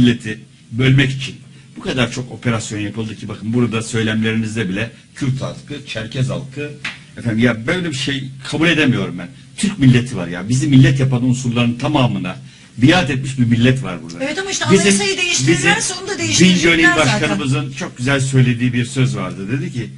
milleti bölmek için bu kadar çok operasyon yapıldı ki bakın burada söylemlerinizde bile Kürt halkı, Çerkez halkı efendim ya böyle bir şey kabul edemiyorum ben. Türk milleti var ya. Bizi millet yapan unsurların tamamına biat etmiş bir millet var burada. Evet ama işte anayasayı değiştirirlerse onu da Bingöl'ün zaten. başkanımızın çok güzel söylediği bir söz vardı. Dedi ki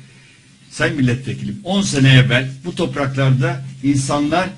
Sayın milletvekilim 10 sene evvel bu topraklarda insanlar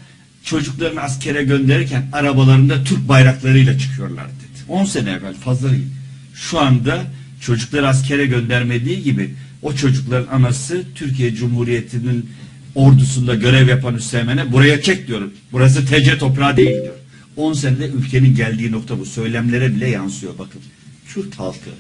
çocuklarını askere gönderirken arabalarında Türk bayraklarıyla çıkıyorlar dedi. 10 sene evvel fazla değil. Şu anda çocukları askere göndermediği gibi o çocukların anası Türkiye Cumhuriyeti'nin ordusunda görev yapan Üsteğmen'e buraya çek diyorum. Burası TC toprağı değil diyor. 10 senede ülkenin geldiği nokta bu. Söylemlere bile yansıyor bakın. Kürt halkı,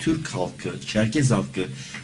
Türk halkı, Çerkez halkı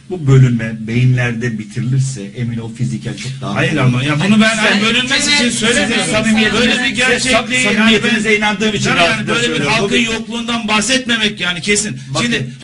bu bölünme beyinlerde bitirilirse emin ol fiziken çok daha Hayır ama ya bunu ben Sen- hani bölünmesi için söylemiyorum. Sizin samimiyetiniz- Böyle bir gerçekliği yani samimiyetinize ben- inandığım için yani rahatlıkla böyle bir söylüyorum. halkın yokluğundan bahsetmemek yani kesin. Bakın, Şimdi